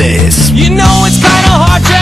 You know it's kinda hard to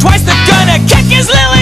Twice they're the gunner, kick his lily.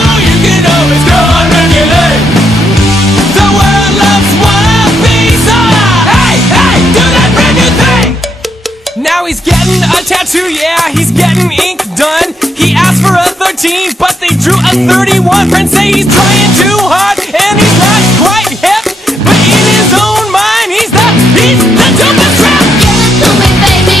getting a tattoo, yeah, he's getting ink done. He asked for a 13, but they drew a 31. Friends say he's trying too hard, and he's not quite hip. But in his own mind, he's the, he's the dopest rap. Give it to me, baby.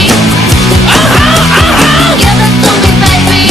Uh-huh, uh-huh. Give it to me, baby.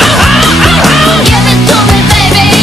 Uh-huh, uh-huh. Give it to me, baby.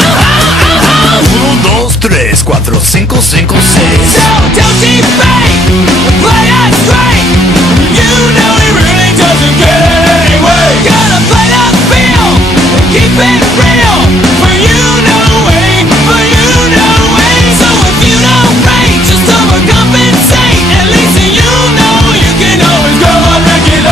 Uh-huh, uh-huh. Uno, dos, tres, cuatro, cinco, cinco, seis. So, don't deep